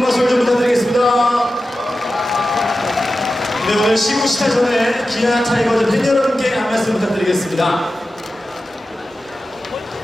큰 박수를 좀 부탁드리겠습니다. 네, 오늘 시구 시타 전에 기아 타이거즈 팬 여러분께 한 말씀 부탁드리겠습니다.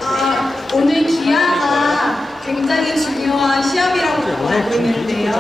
아, 오늘 기아가 굉장히 중요한 시합이라고 알고 있는데요.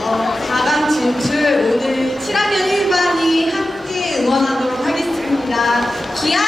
어, 4강 진출 오늘 7학년 1반이 함께 응원하도록 하겠습니다. 기아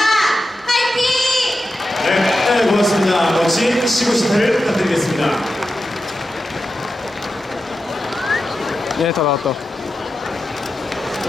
화이팅! 네, 네, 고맙습니다. 멋진 시구 시타를 부탁드리겠습니다. 예, 다 나왔다.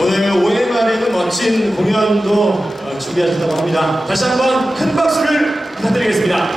오늘 5회 말에는 멋진 공연도 어, 준비하셨다고 합니다. 다시 한번 큰 박수를 부탁드리겠습니다.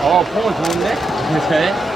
어, 폼은 좋은데? 네.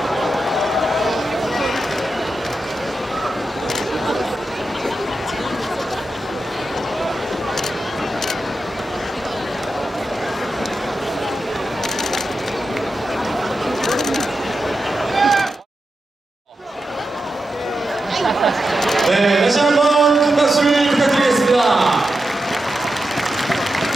네, 다시 한번 큰 박수를